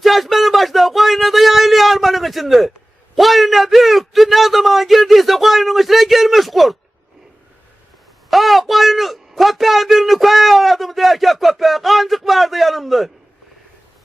çeşmenin başında koyuna da yayılıyor harmanın içinde. Koyuna büyüktü ne zaman girdiyse koyunun içine girmiş kurt. Aa koyunu köpeğin birini koya aradım diye erkek köpeğe kancık vardı yanımda.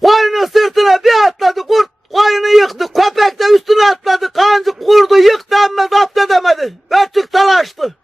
Koyunun sırtına bir atladı kurt koyunu yıktı. Köpek de üstüne atladı kancık kurdu yıktı ama zapt edemedi. Berçük talaştı.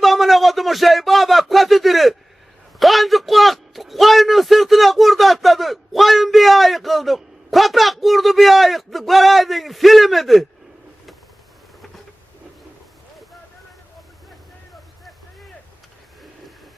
Gibi amına kodumu şey baba kötü diri. Kancık kulak koyunun sırtına kurdu atladı. Koyun bir ayağı yıkıldı. Köpek kurdu bir ayağı yıktı. Göreydin film idi.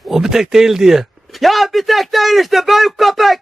O bir tek değil diye. Ya bir tek değil işte büyük köpek.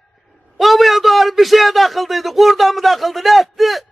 Babaya doğru bir şeye takıldıydı. Kurda mı takıldı ne etti?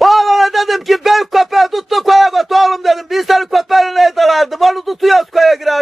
Oğlana dedim ki büyük köpeği tuttu koya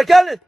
girerken.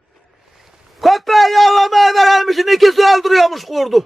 Köpeği yavlamaya verilmişin ikisi öldürüyormuş kurdu.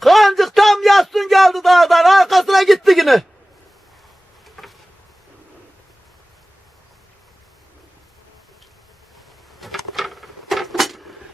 Kancık tam yatsın geldi dağdan arkasına gitti yine.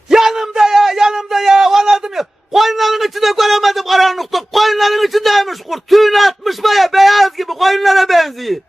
Yanımda ya yanımda ya anladım ya. Koyunların içinde göremedim karanlıkta. Koyunların içindeymiş kurt. Tüyünü atmış baya beyaz gibi koyunlara benziyor.